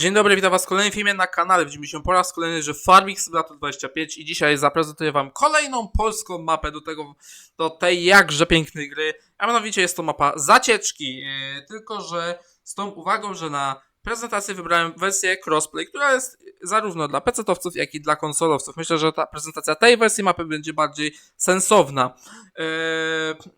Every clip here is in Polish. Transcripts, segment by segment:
Dzień dobry, witam was w kolejnym filmie na kanale. Widzimy się po raz kolejny, że Farming Simulator 25 i dzisiaj zaprezentuję wam kolejną polską mapę do tego, do tej jakże pięknej gry. A mianowicie jest to mapa Zacieczki, yy, tylko że z tą uwagą, że na prezentację wybrałem wersję crossplay, która jest zarówno dla PC-towców, jak i dla konsolowców. Myślę, że ta prezentacja tej wersji mapy będzie bardziej sensowna.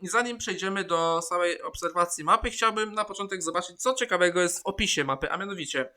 Yy, zanim przejdziemy do samej obserwacji mapy, chciałbym na początek zobaczyć, co ciekawego jest w opisie mapy, a mianowicie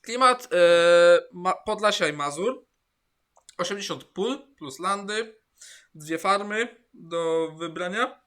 klimat yy, Podlasia i Mazur, 80 pól plus landy, dwie farmy do wybrania,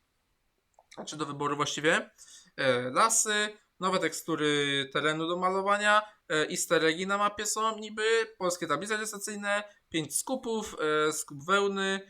znaczy do wyboru właściwie, yy, lasy, nowe tekstury terenu do malowania, yy, easter eggi na mapie są niby, polskie tablice legislacyjne, 5 skupów, skup wełny,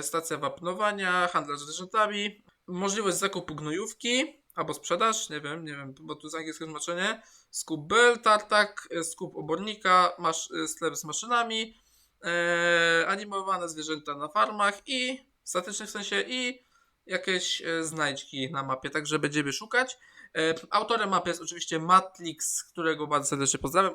stacja wapnowania, handlarz zwierzętami, możliwość zakupu gnojówki albo sprzedaż, nie wiem, nie wiem, bo tu jest angielskie tłumaczenie, skup bel, tartak, yy, skup obornika, masz, yy, sklep z maszynami, yy, animowane zwierzęta na farmach i statycznych w sensie i jakieś e, znajdźki na mapie, także będziemy szukać. E, Autorem mapy jest oczywiście Matlix, którego bardzo serdecznie pozdrawiam.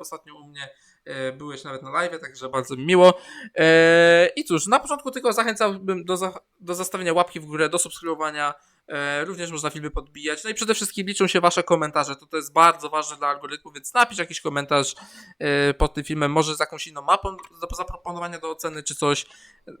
Ostatnio u mnie e, byłeś nawet na live, także bardzo mi miło. E, I cóż, na początku tylko zachęcałbym do, za, do zastawienia łapki w górę, do subskrybowania. E, Również można filmy podbijać. No i przede wszystkim liczą się Wasze komentarze. To, to jest bardzo ważne dla algorytmu, więc napisz jakiś komentarz e, pod tym filmem, może z jakąś inną mapą do zaproponowania do oceny czy coś.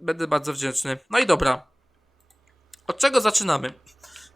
Będę bardzo wdzięczny. No i dobra. Od czego zaczynamy?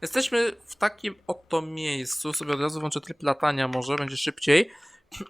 Jesteśmy w takim oto miejscu. Sobie od razu włączę tryb latania, może będzie szybciej.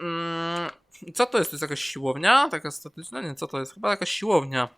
Mm, Co to jest? To jest jakaś siłownia? Taka statyczna? Nie, co to jest? Chyba jakaś siłownia.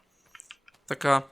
Taka.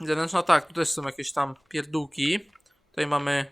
Zewnętrzna, tak, tu też są jakieś tam pierdółki. Tutaj mamy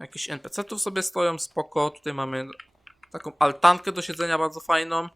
jakieś NPC-ów sobie stoją, spoko. Tutaj mamy taką altankę do siedzenia bardzo fajną.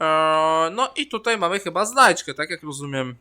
Eee, no i tutaj mamy chyba znajdźkę, tak jak rozumiem.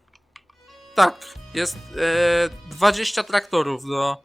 Tak, jest e, 20 traktorów do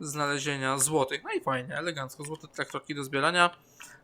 znalezienia złotych. No i fajnie, elegancko. Złote traktorki do zbierania.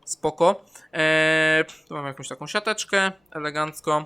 Spoko. E, tu mam jakąś taką siateczkę. Elegancko.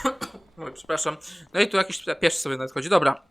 Oj, przepraszam. No i tu jakiś piesz sobie nadchodzi. Dobra.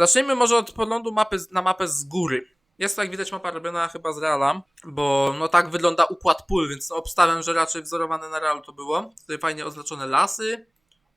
Zacznijmy może od podglądu mapy, na mapę z góry. Jest to, jak widać, mapa robiona chyba z Reala, bo no tak wygląda układ pól, więc obstawiam, że raczej wzorowane na Realu to było. Tutaj fajnie oznaczone lasy.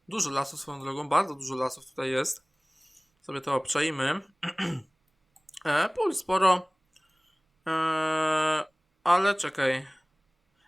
Dużo lasów swoją drogą, bardzo dużo lasów tutaj jest. Sobie to obczajmy. e, pól sporo. E, ale czekaj.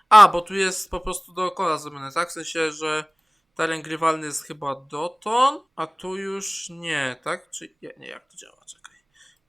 A, bo tu jest po prostu dookoła zrobione, tak? W sensie, że teren grywalny jest chyba dotąd, a tu już nie, tak? Czy nie, nie jak to działa? Czekaj.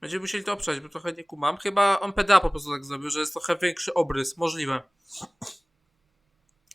Będziemy musieli to obczać, bo trochę nie kumam. Chyba on PDA po prostu tak zrobił, że jest trochę większy obrys, możliwe.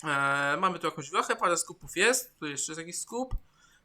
Eee, mamy tu jakąś wiochę, parę skupów jest, tu jeszcze jest jakiś skup,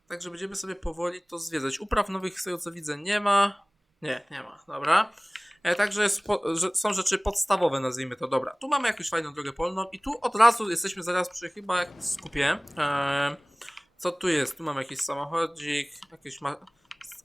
także będziemy sobie powoli to zwiedzać. Upraw nowych z tego co widzę nie ma, nie, nie ma, dobra. E, także jest po, że są rzeczy podstawowe, nazwijmy to, dobra. Tu mamy jakąś fajną drogę polną i tu od razu jesteśmy zaraz przy chyba skupie. Eee, co tu jest? Tu mamy jakiś samochodzik, jakieś ma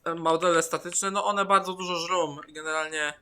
e, modele statyczne, no one bardzo dużo żrą generalnie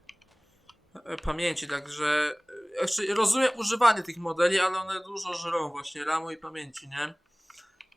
e, pamięci, także e, rozumiem używanie tych modeli, ale one dużo żrą właśnie ramu i pamięci, nie?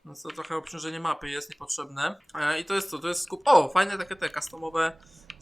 No to trochę obciążenie mapy jest niepotrzebne. E, I to jest co? To jest skup. O, fajne takie te customowe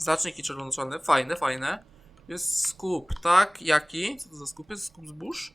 znaczniki czerwono-czarne. Fajne, fajne. Jest skup, tak? Jaki? Co to za skup jest? Skup zbóż?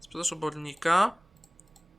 Sprzedaż obornika.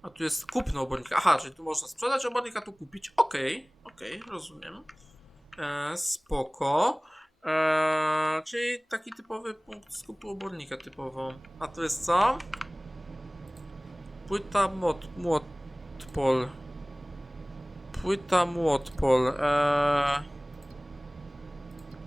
A tu jest kupno obornika. Aha, czyli tu można sprzedać obornika, tu kupić. Okej, okej, rozumiem. E, spoko. Eee, czyli taki typowy punkt skupu obornika typowo. A to jest co? Płyta młot, młotpol. Płyta młotpol. Eee...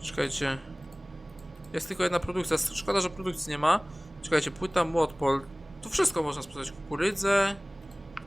Czekajcie. Jest tylko jedna produkcja. Szkoda, że produkcji nie ma. Czekajcie, płyta młotpol. Tu wszystko można sprzedać. Kukurydzę.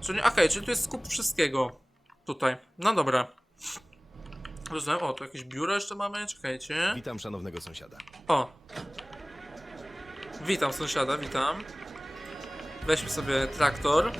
Czyli, okej, czyli tu jest skup wszystkiego. Tutaj. No dobra. Rozumiem. O, tu jakieś biuro jeszcze mamy. Czekajcie. Witam szanownego sąsiada. O. Witam sąsiada, witam. Weźmy sobie traktor.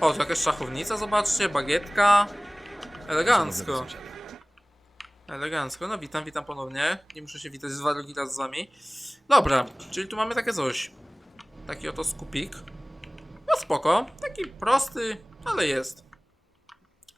O, tu jakaś szachownica, zobaczcie, bagietka. Elegancko. Elegancko, no witam, witam ponownie. Nie muszę się witać dwa drugi raz z wami. Dobra, czyli tu mamy takie coś. Taki oto skupik. No spoko. Taki prosty, ale jest.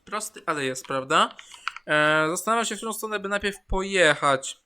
Prosty, ale jest, prawda? E, zastanawiam się, w którą stronę by najpierw pojechać.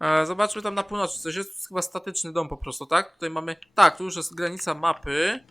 E, zobaczmy tam na północy, coś jest, chyba statyczny dom po prostu, tak? Tutaj mamy, tak, tu już jest granica mapy.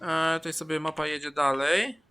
E, tutaj sobie mapa jedzie dalej.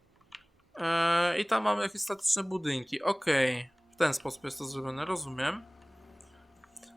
E, I tam mamy jakieś statyczne budynki, okej. W ten sposób jest to zrobione, rozumiem.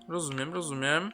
Rozumiem, rozumiem.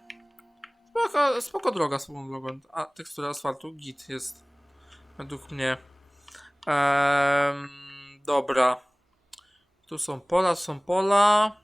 Spoko, spoko droga swoją drogą. A tekstura asfaltu git jest. Według mnie. Dobra. Tu są pola, są pola.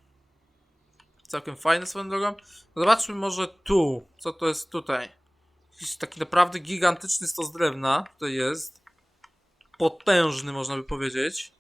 Całkiem fajne swoją drogą. Zobaczmy może tu. Co to jest tutaj? Jakiś taki naprawdę gigantyczny stos drewna. Tutaj jest. Potężny można by powiedzieć.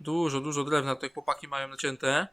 Dużo, dużo drewna tutaj chłopaki mają nacięte.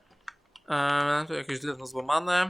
Eee, tu jakieś drewno złamane.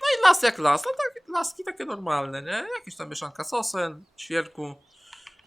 No i las jak las. No tak, laski takie normalne, nie? Jakieś tam mieszanka sosen, świerku.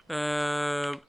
Eee,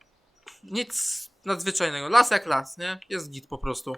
nic nadzwyczajnego. Las jak las, nie? Jest git po prostu.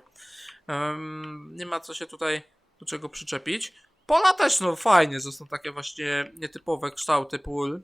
Em, nie ma co się tutaj do czego przyczepić. Pola też, no fajnie, są takie właśnie nietypowe kształty pól.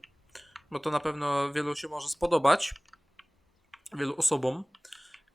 Bo to na pewno wielu się może spodobać. Wielu osobom.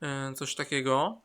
E, coś takiego.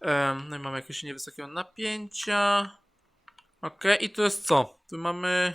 Em, no i mamy jakieś niewysokiego napięcia. Ok, i tu jest co? Tu mamy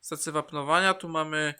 stację wapnowania, tu mamy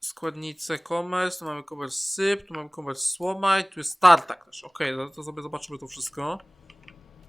składnicę commerce, tu mamy commerce syp, tu mamy commerce słoma i tu jest tartak też. Ok, to sobie zobaczymy to wszystko.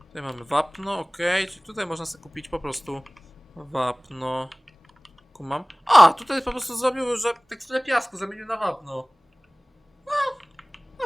Tutaj mamy wapno, ok, czyli tutaj można sobie kupić po prostu wapno. Kumam. A, tutaj po prostu zrobił, że teksturę piasku zamienił na wapno.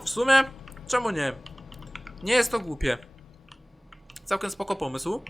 W sumie, czemu nie? Nie jest to głupie. Całkiem spoko pomysł.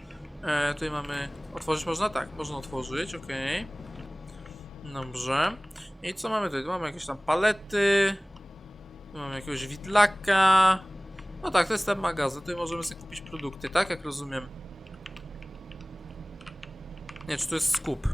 E, tutaj mamy. Otworzyć można? Tak, można otworzyć, ok. Dobrze. I co mamy tutaj? Tu mamy jakieś tam palety. Tu mamy jakiegoś widlaka. No tak, to jest ten magazyn. Tutaj możemy sobie kupić produkty, tak? Jak rozumiem. Nie, czy to jest skup?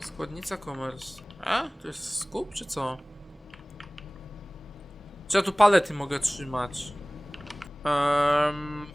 Składnica commerce. A? To jest skup, czy co? Czy ja tu palety mogę trzymać? Ehm...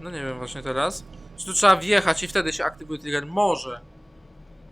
No nie wiem właśnie teraz. Czy tu trzeba wjechać i wtedy się aktywuje trigger? Może.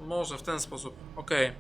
Może w ten sposób. Okej.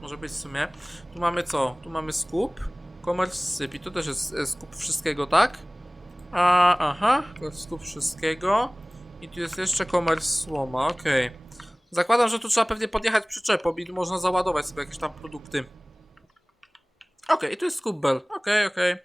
Może być w sumie. Tu mamy co? Tu mamy skup. Commerce syp. I tu też jest e, skup wszystkiego, tak? A, aha. To jest skup wszystkiego. I tu jest jeszcze commerce słoma. Okej. Zakładam, że tu trzeba pewnie podjechać przyczepą i tu można załadować sobie jakieś tam produkty. Okej, i tu jest skup bell. Okej, okej.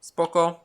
Spoko.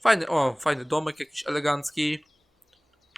Fajny, o, fajny domek jakiś elegancki.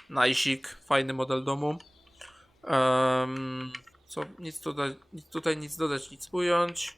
Najsik, fajny model domu. Em, co, nic tutaj, tutaj nic dodać, nic ująć.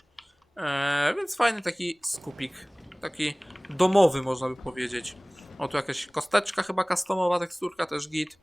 E, więc fajny taki skupik. Taki domowy można by powiedzieć. O, tu jakaś kosteczka chyba customowa, teksturka też git.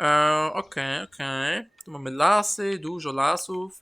E, Okej, okej. Tu mamy lasy, dużo lasów.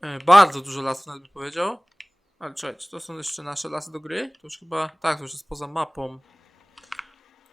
E, bardzo dużo lasów nawet bym powiedział. Ale czekaj, czy to są jeszcze nasze lasy do gry? To już chyba, tak, to już jest poza mapą.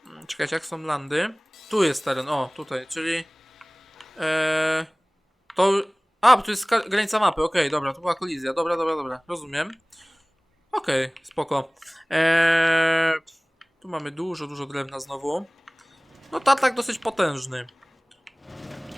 Mm, Czekajcie, jak są landy? Tu jest teren, o, tutaj, czyli... E, to... A, bo tu jest granica mapy, okej, dobra, to była kolizja, dobra, dobra, dobra, rozumiem. Okej, spoko. Eee, tu mamy dużo, dużo drewna znowu. No tartak dosyć potężny.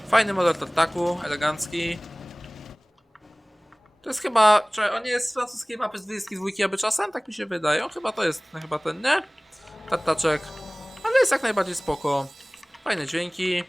Fajny model tartaku, elegancki. To jest chyba, czy on nie jest z francuskiej mapy z 22 aby czasem? Tak mi się wydaje. Chyba to jest no, chyba ten, nie? Tartaczek. Ale jest jak najbardziej spoko. Fajne dźwięki.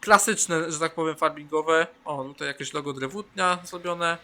Klasyczne, że tak powiem, farbingowe. O, tutaj jakieś logo drewutnia zrobione.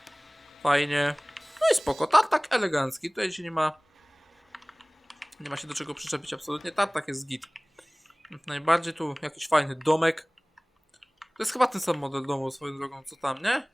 Fajnie. No i spoko. Tartak elegancki. Tutaj się nie ma... Nie ma się do czego przyczepić absolutnie. Tartak jest git. Najbardziej tu jakiś fajny domek. To jest chyba ten sam model domu swoją drogą, co tam, nie?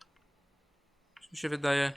Mi się wydaje?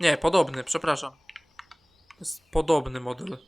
Nie, podobny, przepraszam. Jest podobny model.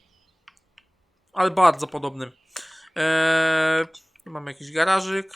Ale bardzo podobny. Eee, mamy jakiś garażyk.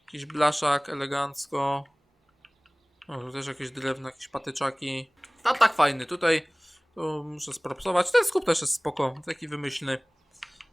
Jakiś blaszak, elegancko. O, tu też jakieś drewno, jakieś patyczaki. A tak fajny, tutaj tu muszę spropsować. Ten skup też jest spoko, taki wymyślny.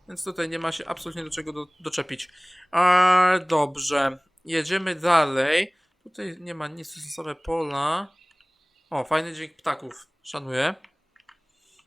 Więc tutaj nie ma się absolutnie do czego do, doczepić. A, dobrze, jedziemy dalej. Tutaj nie ma nic, to są pola. O, fajny dźwięk ptaków, szanuję.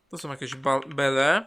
To są jakieś bele.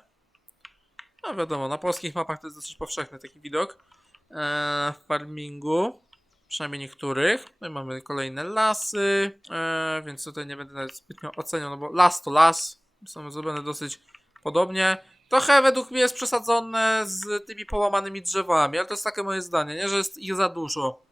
No wiadomo, na polskich mapach to jest dosyć powszechny taki widok. Eee, farmingu. Przynajmniej niektórych. I mamy kolejne lasy. Eee, więc tutaj nie będę nawet zbytnio oceniał, no bo las to las. Są zrobione dosyć podobnie. Trochę według mnie jest przesadzone z tymi połamanymi drzewami, ale to jest takie moje zdanie, nie? Że jest ich za dużo.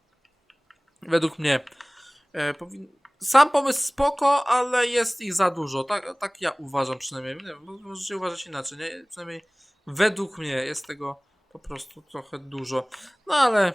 Według mnie. E. Sam pomysł spoko, ale jest ich za dużo. Tak, tak ja uważam przynajmniej. Nie możecie uważać inaczej, nie? Przynajmniej według mnie jest tego po prostu trochę dużo. No ale,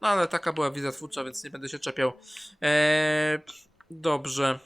no ale taka była wizja twórcza, więc nie będę się czepiał. Eee, dobrze.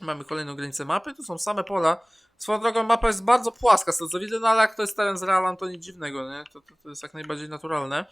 Mamy kolejną granicę mapy, tu są same pola. Swoją drogą mapa jest bardzo płaska, z tego co widzę, no ale jak to jest teren z Realem, to nic dziwnego, nie? To, to, to jest jak najbardziej naturalne.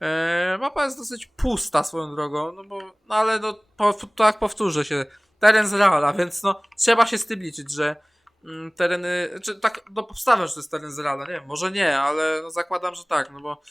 Eee, mapa jest dosyć pusta swoją drogą, no bo, no ale no, po, tak powtórzę się, teren z Reala, więc no, trzeba się z tym liczyć, że mm, tereny, czy tak, no obstawiam, że to jest teren z Reala, nie wiem, może nie, ale no, zakładam, że tak, no bo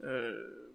yy,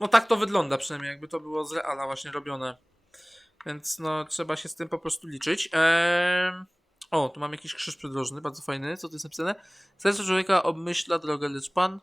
no tak to wygląda przynajmniej, jakby to było z Reala właśnie robione. Więc no, trzeba się z tym po prostu liczyć. Eee, o, tu mam jakiś krzyż przydrożny, bardzo fajny. Co tu jest napisane? Serce człowieka obmyśla drogę, lecz pan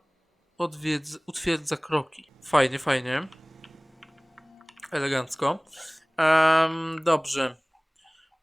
utwierdza kroki. Fajnie, fajnie. Elegancko. Em, dobrze.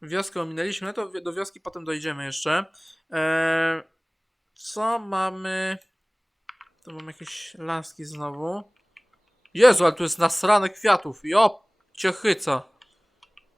Wioskę ominęliśmy, to wi- do wioski potem dojdziemy jeszcze. Em, co mamy? Tu mam jakieś laski znowu. Jezu, ale tu jest nasrane kwiatów. Jo, cię chyca.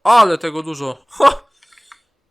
Ale tego dużo. Ha!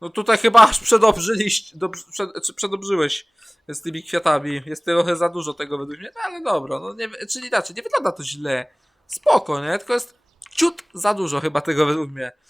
No tutaj chyba aż przedobrzyliście, dobrz, przed, czy przedobrzyłeś z tymi kwiatami. Jest trochę za dużo tego według mnie, no ale dobra, no nie, czyli inaczej, nie wygląda to źle. Spoko, nie? Tylko jest ciut za dużo chyba tego według mnie.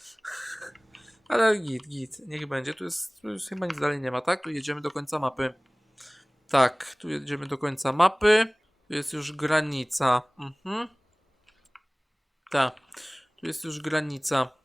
Ale git, git, niech będzie. Tu jest, tu już chyba nic dalej nie ma, tak? Tu jedziemy do końca mapy. Tak, tu jedziemy do końca mapy. Tu jest już granica. Mhm. Tak, tu jest już granica.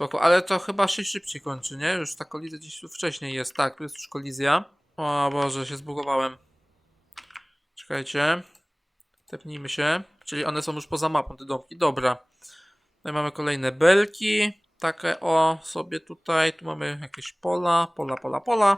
Spoko, ale to chyba się szybciej kończy, nie? Już ta kolizja gdzieś tu wcześniej jest. Tak, tu jest już kolizja. O Boże, się zbugowałem. Czekajcie. Tepnijmy się. Czyli one są już poza mapą, te domki. Dobra. Tutaj mamy kolejne belki. Takie o sobie tutaj. Tu mamy jakieś pola, pola, pola, pola.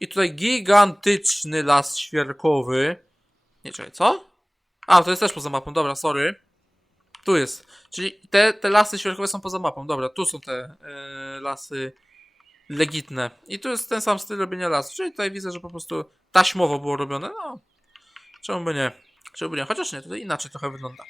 I tutaj gigantyczny las świerkowy. Nie, czekaj, co? A, to jest też poza mapą, dobra, sorry. Tu jest. Czyli te, te lasy świerkowe są poza mapą. Dobra, tu są te e, lasy legitne. I tu jest ten sam styl robienia lasów. Czyli tutaj widzę, że po prostu taśmowo było robione. No, czemu by nie? Czemu by nie? Chociaż nie, tutaj inaczej trochę wygląda.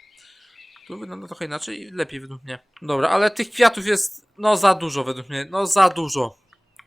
Tu wygląda trochę inaczej i lepiej według mnie. Dobra, ale tych kwiatów jest no za dużo według mnie. No za dużo.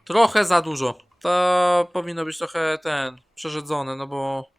Trochę za dużo. To powinno być trochę ten, przerzedzone, no bo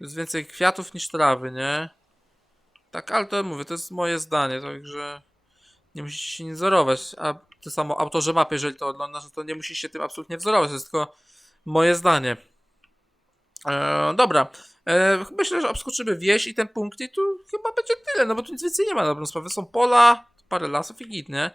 jest więcej kwiatów niż trawy, nie? Tak, ale to mówię, to jest moje zdanie, także nie musicie się nie wzorować. A to samo autorze mapy, jeżeli to oglądasz, to nie musisz się tym absolutnie wzorować, to jest tylko moje zdanie. E, dobra, e, myślę, że obskoczymy wieś i ten punkt i tu chyba będzie tyle, no bo tu nic więcej nie ma na dobrą sprawę. Są pola, parę lasów i git, nie?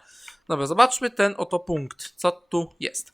Dobra, zobaczmy ten oto punkt, co tu jest.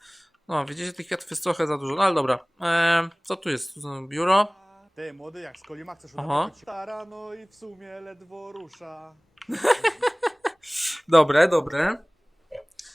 No, widzicie, tych kwiatów jest trochę za dużo, no ale dobra. E, co tu jest? Tu są biuro. Ty, młody, jak z Kolima chcesz udawać Stara, no i w sumie ledwo rusza. Dobre, dobre.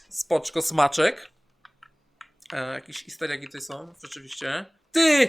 Spoczko, smaczek. E, jakieś easter eggi tutaj są, rzeczywiście. Ty!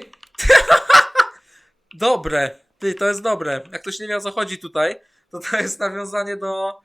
dobre. Ty, to jest dobre. Jak ktoś nie wie o co chodzi tutaj, to to jest nawiązanie do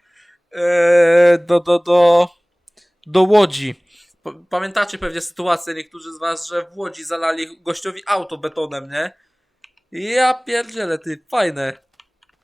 e, do, do, do do Łodzi. Pa- Pamiętacie pewnie sytuację niektórzy z was, że w Łodzi zalali gościowi auto betonem, nie? Ja pierdzielę, ty, fajne.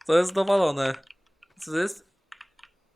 To jest dowalone. Co to jest?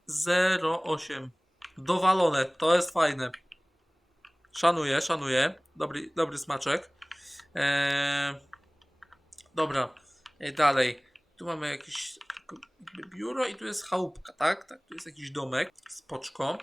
0,8. Dowalone, to jest fajne. Szanuję, szanuję. Dobry, dobry smaczek. Eee, dobra, e, dalej. Tu mamy jakieś biuro i tu jest chałupka, tak? Tak, tu jest jakiś domek. Spoczko.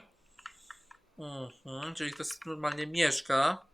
Mhm, czyli to jest normalnie mieszka.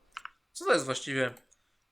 Co to jest właściwie?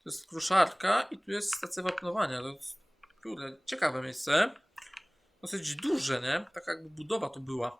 To jest kruszarka i tu jest stacja wapnowania. To jest, kurde, ciekawe miejsce dosyć duże, nie? Taka jakby budowa to była.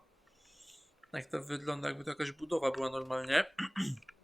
Jak to wygląda, jakby to jakaś budowa była normalnie.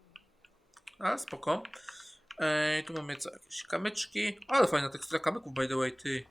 Ale spoko. Ej, tu mamy co? Jakieś kamyczki. Ale fajna tekstura kamyków, by the way, ty.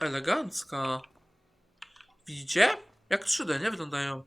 Elegancka. Widzicie? Jak 3D, nie? Wyglądają.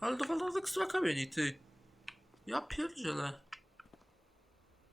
Ale dowolna tekstura kamieni, ty. Ja pierdzielę.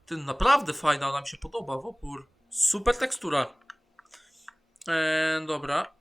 Ty, naprawdę fajna, ona mi się podoba, w opór. Super tekstura. Eee, dobra.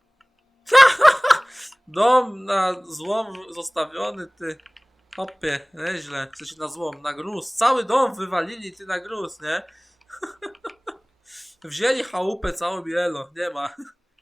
Dom na złom zostawiony, ty. Hopie, nieźle. Coś na złom, na gruz. Cały dom wywalili, ty na gruz, nie? Wzięli chałupę całą bielo, nie ma.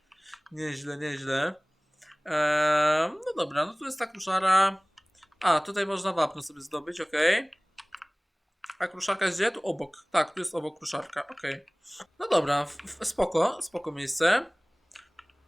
nieźle, nieźle. Eee, no dobra, no tu jest ta kruszara. A, tutaj można wapno sobie zdobyć, okej. A kruszarka jest gdzie? Tu obok. Tak, tu jest obok kruszarka, okej. No dobra, spoko, spoko miejsce.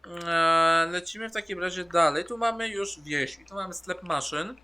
Eee, lecimy w takim razie dalej. Tu mamy już wieś i tu mamy sklep maszyn.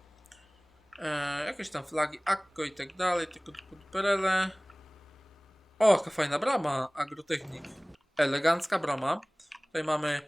Eee, jakieś tam flagi, Akko i tak dalej, tylko tu perele. O, jaka fajna brama, agrotechnik. Elegancka brama. Tutaj mamy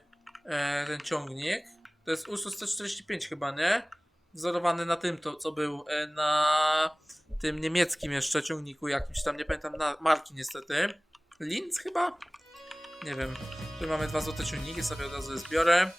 e, ten ciągnik. To jest Ursus 145 chyba, nie? Wzorowany na tym, to co był e, na tym niemieckim jeszcze ciągniku jakimś tam, nie pamiętam na marki niestety. Linz chyba? Nie wiem. Tu mamy dwa złote ciągniki, sobie od razu je zbiorę.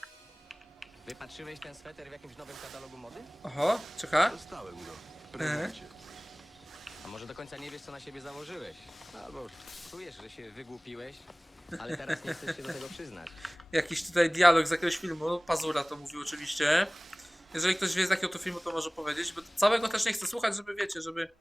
Wypatrzyłeś ten sweter w jakimś nowym katalogu mody? Oho, czeka. Dostałem go. E? Prezencie. A może do końca nie wiesz, co na siebie założyłeś? Albo czujesz, że się wygłupiłeś, ale teraz nie chcesz się do tego przyznać. Jakiś tutaj dialog z jakiegoś filmu, Pazura to mówił oczywiście. Jeżeli ktoś wie z jakiego to filmu, to może powiedzieć, bo całego też nie chcę słuchać, żeby wiecie, żeby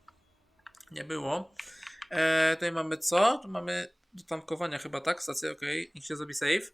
nie było. E, tutaj mamy co? Tu mamy do tankowania chyba, tak? Stacja, ok, niech się zrobi save.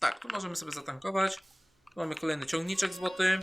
Tak, tu możemy sobie zatankować. Tu mamy kolejny ciągniczek złoty.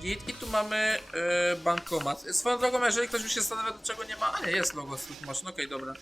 Git. I tu mamy e, bankomat. Swoją drogą, jeżeli ktoś by się zastanawia, dlaczego nie ma... A nie, jest logo sklepu maszyn, okej, dobra.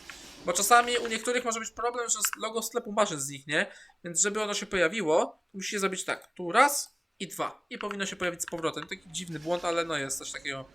Bo czasami u niektórych może być problem, że logo sklepu maszyn zniknie, więc żeby ono się pojawiło, musicie zrobić tak, tu raz i dwa. I powinno się pojawić z powrotem. Taki dziwny błąd, ale no jest coś takiego.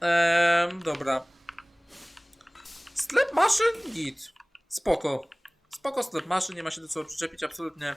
Ehm, dobra. Sklep maszyn? Git. Spoko. Spoko sklep maszyn, nie ma się do czego przyczepić, absolutnie.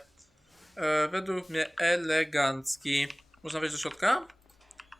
E, według mnie elegancki. Można wejść do środka?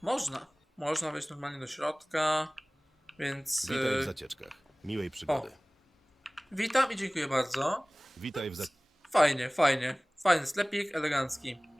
Można. Można wejść normalnie do środka, więc... Witaj w e, zacieczkach. Miłej przygody. Witam i dziękuję bardzo. Witaj w za... Fajnie, fajnie. Fajny sklepik, elegancki.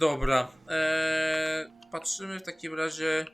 Dobra. Eee, patrzymy w takim razie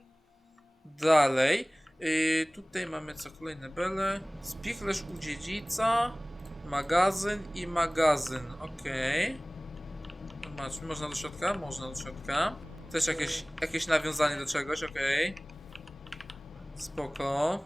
dalej. Yy, tutaj mamy co? Kolejne bele. Spichlerz u dziedzica. Magazyn i magazyn. Okej. Zobaczmy, można do środka? Można do środka. Też jakieś, jakieś nawiązanie do czegoś, okej. Spoko.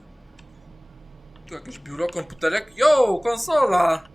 Tu jakieś biuro, komputerek. Yo, konsola!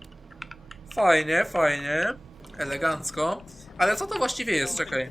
Fajnie, fajnie. Elegancko. Ale co to właściwie jest? Czekaj.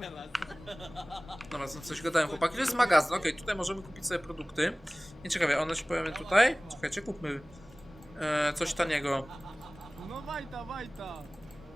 Dobra, co- coś gadają chłopaki. To jest magazyn, okej, tutaj możemy kupić sobie produkty. Nie ciekawie, one się pojawią tutaj? Czekajcie, kupmy e, coś taniego. No Wajta, Wajta.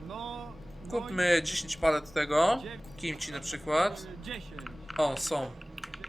No. Kupmy 10 palet tego. Kimchi na przykład. 10. O, są.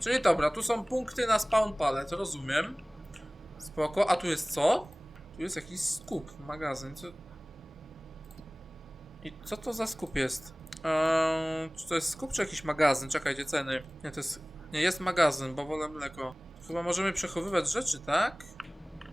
Czyli dobra, tu są punkty na spawn palet, rozumiem. Spoko, a tu jest co? Tu jest jakiś skup, magazyn, co... I co to za skup jest? Eee, czy to jest skup czy jakiś magazyn? Czekajcie, ceny. Nie, to jest... Nie, jest magazyn, bo wolę mleko. Chyba możemy przechowywać rzeczy, tak?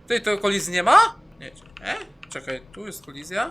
Ty, to kolizji nie ma? Nie, e? Czekaj, tu jest kolizja?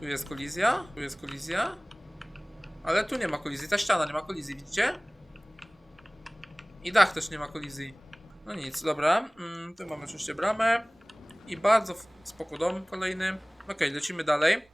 Tu jest kolizja? Tu jest kolizja? Ale tu nie ma kolizji, ta ściana nie ma kolizji, widzicie? I dach też nie ma kolizji. No nic, dobra. Mm, tu mamy oczywiście bramę. I bardzo spoko dom kolejny. Okej, lecimy dalej.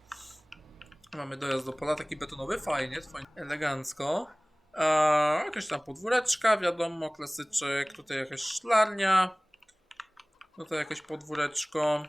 Mamy dojazd do pola, taki betonowy, fajnie, fajnie. elegancko. Eee, jakaś tam podwóreczka, wiadomo, klasyczek. Tutaj jakaś szklarnia. Tutaj jakieś podwóreczko.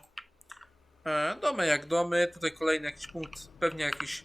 Eee, domy jak domy. Tutaj kolejny jakiś punkt, pewnie jakiś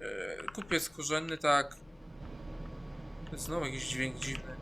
eee, kupiec korzenny, tak. To jest znowu jakiś dźwięk dziwny.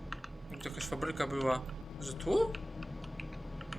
Jakby to jakaś fabryka była. Że tu?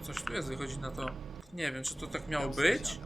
Coś tu jest, wychodzi na to. Nie wiem, czy to tak miało być.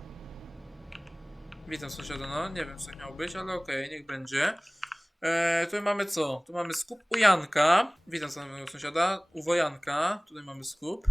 Witam sąsiada, no. Nie wiem, czy tak miało być, ale okej, niech będzie. Eee, tutaj mamy co? Tu mamy skup u Janka. Witam sąsiada. U Wojanka. Tutaj mamy skup.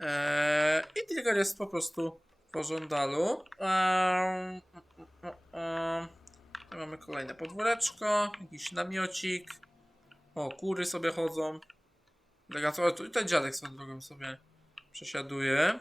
Eee, I Trigger jest po prostu po żądalu. Eee, tu mamy kolejne podwóreczko. Jakiś namiocik. O, kury sobie chodzą. Elegancko. O, tutaj dziadek swoją drogą sobie przesiaduje.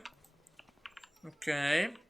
Okej.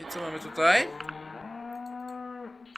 I co mamy tutaj?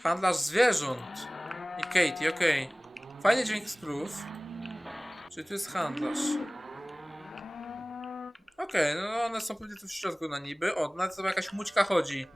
Handlarz zwierząt. I Katie, okej. Fajny dźwięk skrów. Czyli tu jest handlarz. Okej, no one są pewnie tu w środku na niby. O, nawet sobie jakaś mućka chodzi.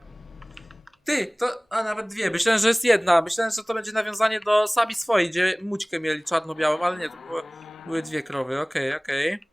Ty, to, a nawet dwie, myślałem, że jest jedna, myślałem, że to będzie nawiązanie do sami swoi, gdzie mućkę mieli czarno-białą, ale nie, to były, były dwie krowy, okej, okej.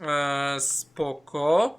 Eee, spoko.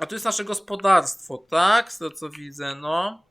A tu jest nasze gospodarstwo, tak? Z tego co widzę, no.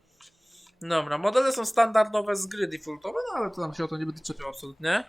Dobra, modele są standardowe z gry defaultowe, no ale to nam się o to nie będę czepiał absolutnie.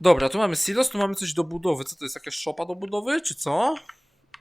Dobra, tu mamy silos, tu mamy coś do budowy. Co to jest, jakaś szopa do budowy, czy co?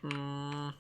Mm.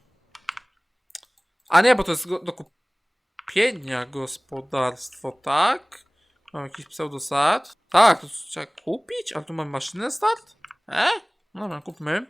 A nie, bo to jest do kupienia gospodarstwo, tak? Mam jakiś pseudosad. Tak, to trzeba kupić? A tu mam maszynę start? E? Dobra, kupmy.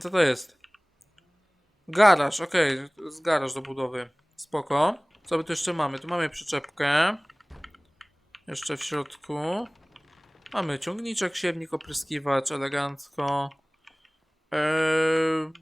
Co to jest? Garaż, okej, to jest garaż do budowy. Spoko. Co my tu jeszcze mamy? Tu mamy przyczepkę. Jeszcze w środku. Mamy ciągniczek, siewnik, opryskiwacz, elegancko. Eee,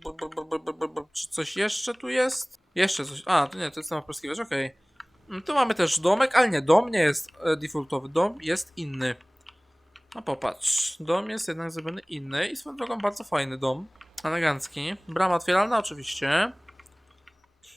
czy coś jeszcze tu jest? Jeszcze coś. A, to nie, to jest sam opryskiwacz, okej. Mm, Tu mamy też domek, ale nie, dom nie jest e, defaultowy, dom jest inny. No popatrz, dom jest jednak zrobiony inny i swoją drogą bardzo fajny dom. Elegancki. Brama otwieralna oczywiście.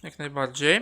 Jak najbardziej.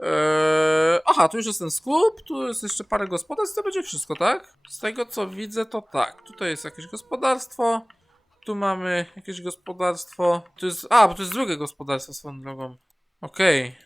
Eee, aha, tu już jest ten skup, tu jest jeszcze parę gospodarstw, to będzie wszystko, tak? Z tego co widzę, to tak. Tutaj jest jakieś gospodarstwo. Tu mamy jakieś gospodarstwo. Tu jest. A, bo to jest drugie gospodarstwo swoją drogą. Okej.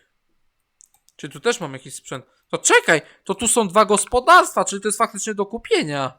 Czy tu też mam jakiś sprzęt? To czekaj! To tu są dwa gospodarstwa, czyli to jest faktycznie do kupienia.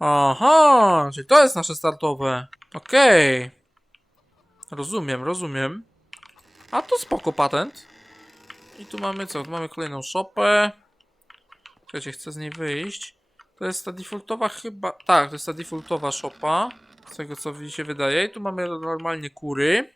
Aha, czyli to jest nasze startowe. Okej. Rozumiem, rozumiem. A to spoko patent. I tu mamy co? Tu mamy kolejną shopę. Czekajcie, chcę z niej wyjść. To jest ta defaultowa chyba... Tak, to jest ta defaultowa shopa. Z tego co mi się wydaje. I tu mamy normalnie kury.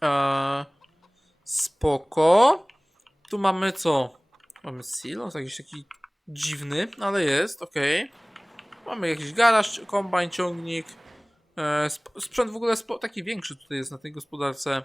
Eee, spoko. Tu mamy co? Mamy silos, jakiś taki dziwny, ale jest, okej. Mamy jakiś garaż, kombajn, ciągnik. E, sp sprzęt w ogóle taki większy tutaj jest na tej gospodarce.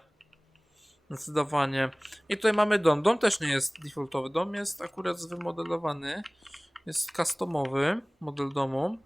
Zdecydowanie. I tutaj mamy dom. Dom też nie jest defaultowy. Dom jest akurat wymodelowany. Jest customowy model domu.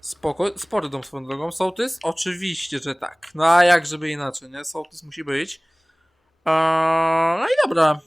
Spoko. Spory dom swoją drogą. Sołtys? Oczywiście, że tak. No a jak żeby inaczej, nie? Sołtys musi być. Eee, no i dobra.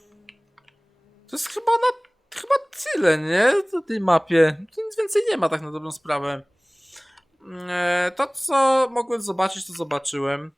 To jest chyba na chyba tyle, nie? Na tej mapie. Tu nic więcej nie ma tak na dobrą sprawę. Eee, to, co mogłem zobaczyć, to zobaczyłem.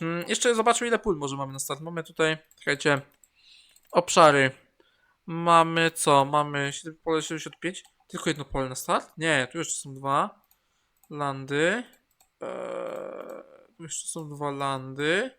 Mm, Jeszcze zobaczmy, ile pól może mamy na start. Mamy tutaj, czekajcie, obszary. Mamy co? Mamy pole 75. Tylko jedno pole na start? Nie, tu jeszcze są dwa. Landy. Eee, tu jeszcze są dwa landy.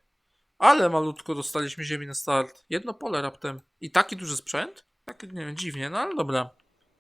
Ale malutko dostaliśmy ziemi na start. Jedno pole raptem. I taki duży sprzęt? Tak, nie wiem, dziwnie, no ale dobra.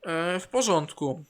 Eee, w porządku.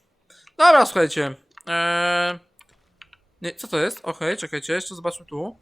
Dobra, słuchajcie. Eee, nie, co to jest? Okej, czekajcie, jeszcze zobaczmy tu.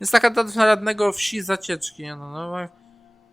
Jest taka na radnego wsi zacieczki. No, no, no.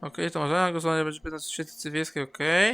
Okej, to może głosowanie będzie pytać w świetlicy wiejskiej, okej.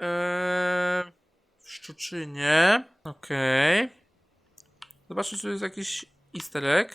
Eee, w Szczuczynie. Okej. Zobaczmy, czy jest jakiś easter egg.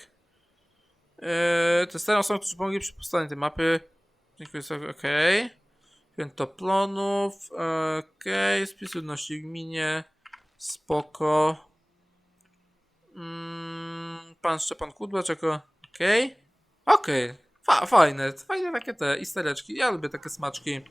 Eee, testerem osoby, którzy pomogli przy powstaniu tej mapy. Dziękuję sobie, okej. Świętoplonów, okej. Spis ludności w gminie. Spoko. Mm, pan Szczepan Kudłaczek, okej. Okej, Fa fajne, fajne takie te istereczki. Ja lubię takie smaczki.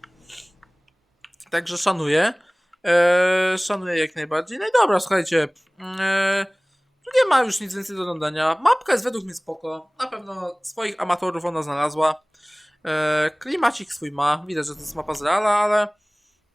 Także szanuję. Eee, szanuję jak najbardziej. No i dobra, słuchajcie. Eee, nie ma już nic więcej do oglądania. Mapka jest według mnie spoko. Na pewno swoich amatorów ona znalazła. Eee, klimacik swój ma. Widać, że to jest mapa z Reala, ale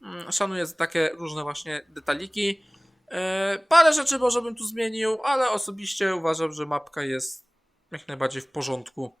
mm, szanuję za takie różne właśnie detaliki. Eee, parę rzeczy może bym tu zmienił, ale osobiście uważam, że mapka jest jak najbardziej w porządku.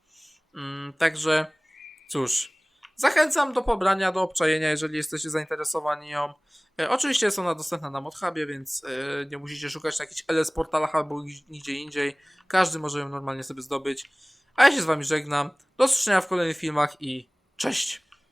Mm, także cóż, zachęcam do pobrania, do obczajenia, jeżeli jesteście zainteresowani nią. E, oczywiście jest ona dostępna na Modhubie, więc e, nie musicie szukać na jakichś LS portalach albo nigdzie indziej. Każdy może ją normalnie sobie zdobyć. A ja się z wami żegnam. Do zobaczenia w kolejnych filmach i cześć!